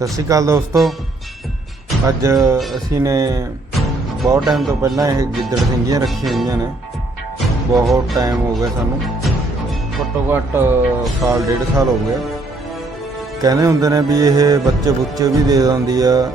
ਸਤਿ ਸ਼੍ਰੀ ਅਕਾਲ ਦੋਸਤੋ। ਅੱਜ ਅਸੀਂ ਨੇ ਬਹੁਤ ਟਾਈਮ ਤੋਂ ਪਹਿਲਾਂ ਇਹ ਗਿੱਦੜ ਸਿੰਘੀਆਂ ਰੱਖੀਆਂ ਹੋਈਆਂ ਨੇ। ਬਹੁਤ ਟਾਈਮ ਹੋ ਗਿਆ ਸਾਨੂੰ। ਘੱਟੋ ਘੱਟ ਸਾਲ, ਡੇਢ ਸਾਲ ਹੋ ਗਿਆ ਕਹਿੰਦੇ ਹੁੰਦੇ ਨੇ ਵੀ ਇਹ ਬੱਚੇ ਬੁੱਚੇ ਵੀ ਦੇ ਦਿੰਦੀ ਆ।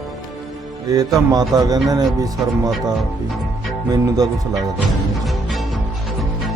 ਇਹ ਤਾਂ ਮਾਤਾ ਕਹਿੰਦੇ ਨੇ ਵੀ ਸਰ ਮਾਤਾ ਮੈਨੂੰ ਤਾਂ ਕੁਝ ਲੱਗਦਾ ਨਹੀਂ।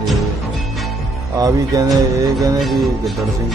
ਤੇ ਆ ਵੀ ਕਹਿੰਦੇ, ਇਹ ਕਹਿੰਦੇ ਵੀ ਗਿੱਦੜ ਸਿੰਘ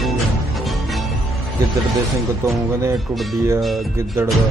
ਗਿੱਦੜ ਦੇ ਸਿੰਘ ਤੋਂ ਕਹਿੰਦੇ ਟੁੱਟਦੀ ਆ ਗਿੱਦੜ ਦਾ।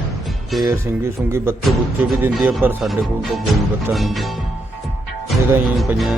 ਫੇਰ ਸਿੰਘੀ ਸੁੰਗੀ ਬੱਚੇ ਬੁੱਚੇ ਵੀ ਦਿੰਦੀ ਆ ਪਰ ਸਾਡੇ ਕੋਲ ਤਾਂ ਕੋਈ ਬੱਚਾ ਨਹੀਂ ਇਹਦਾ ਹੀ ਪਈਆਂ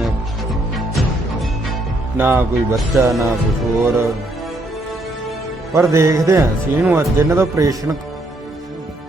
ਨਾ ਕੋਈ ਬੱਚਾ ਨਾ ਕੁਝ ਹੋਰ। ਪਰ ਦੇਖਦੇ ਆ ਅਸੀਂ ਇਹਨੂੰ ਅੱਜ ਇਹਨਾਂ ਦਾ ਆਪਰੇਸ਼ਨ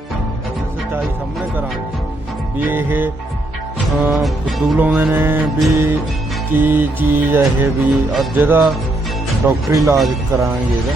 ਸੱਚਾਈ ਸਾਹਮਣੇ ਕਰਾਂਗੇ ਵੀ ਇਹ ਅਹ, ਫੁੱਦੂ ਲਾਉਂਦੇ ਨੇ ਵੀ ਕੀ ਚੀਜ਼ ਹੈ ਇਹ ਵੀ ਅੱਜ ਇਹਦਾ ਡਾਕਟਰੀ ਇਲਾਜ ਕਰਾਂਗੇ ਇਹਦਾ।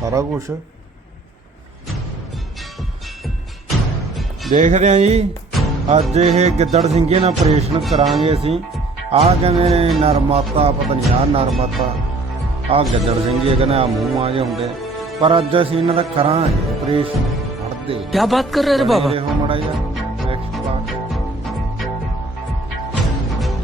ਸਾਰਾ ਕੁਝ ਦੇਖਦੇ ਆਂ ਜੀ। ਅੱਜ ਇਹ ਗਿੱਦੜ ਸਿੰਘੇ ਨਾਲ ਆਪਰੇਸ਼ਨ ਕਰਾਂਗੇ ਅਸੀਂ। ਆਹ ਕਹਿੰਦੇ ਨੇ ਨਰਮਾਤਾ ਪਤਾ ਆ ਨਰਮਾਤਾ। ਆ ਗੱਦੜ ਸਿੰਘੇ ਕਹਿੰਦੇ ਆ ਮੂੰਹ ਆ ਜੇ ਹੁੰਦੇ। ਪਰ ਅੱਜ ਅਸੀਂ ਇਹਨਾਂ ਦਾ ਕਰਾਂਗੇ ਆਪਰੇਸ਼ਨ ਹੜਦੇ ਕੀ ਬਾਤ ਕਰ ਰਹੇ ਰੇ ਬਾਬਾ? ਦੇਖੋ ਮੜਾ ਯਾਰ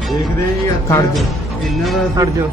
ਦੇਖਦੇ ਜੀ ਖੜ ਜਾ ਇਹਨਾਂ ਦਾ ਖੜ ਜਾ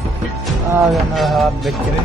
ਆ ਗਿਆ ਨਾ ਹੱਥ ਵਿਚਰੇ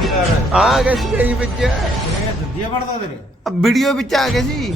ਆ ਗਿਆ ਸੀ ਇਹੀ ਵਿੱਚ। ਇਹ ਜੱਦੀਆਂ ਤੇਰੇ ਵੀਡੀਓ ਵਿੱਚ ਆ ਗਿਆ ਸੀ।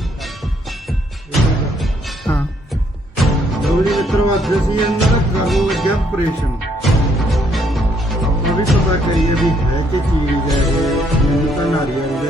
ਹਾਂ। ਲੋ ਮਿੱਤਰੋ, ਅੱਜ ਅਸੀਂ ਇਹਨਾਂ ਦਾ ਕਰਨ ਲੱਗਿਆ ਆਪਰੇਸ਼ਨ ਆਪਾਂ ਵੀ ਪਤਾ ਕਰੀਏ ਵੀ ਹੈ ਕਿ ਚੀਜ਼ ਹੈ ਇਹ, ਮੈਨੂੰ ਤਾਂ ਨਾਰੀਅਲ